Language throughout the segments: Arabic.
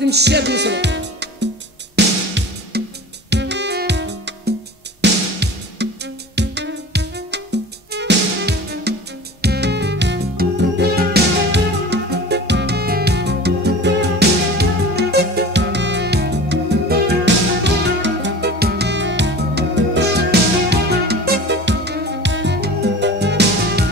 them shivers.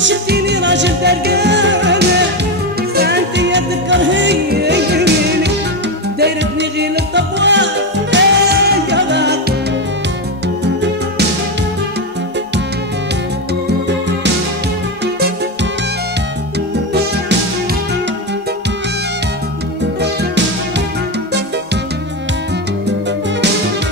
شفتيني راجل درقان فانت يدك رهيب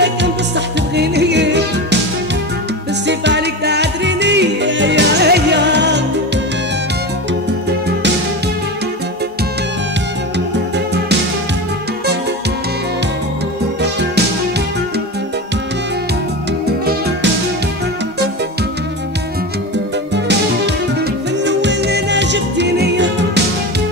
لك أنت الصح تبغيني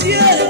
Yeah.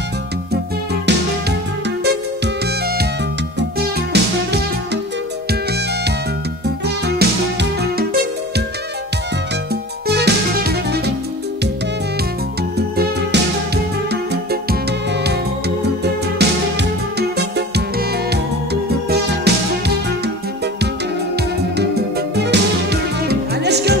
Let's go.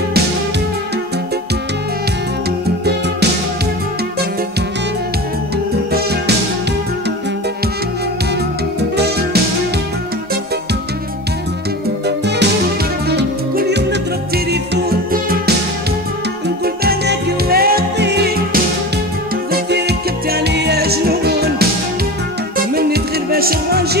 deixa mais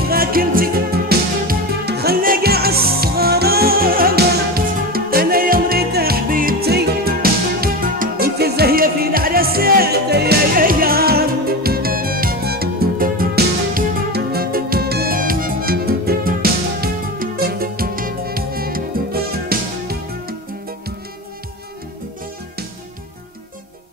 bras qu'elle dit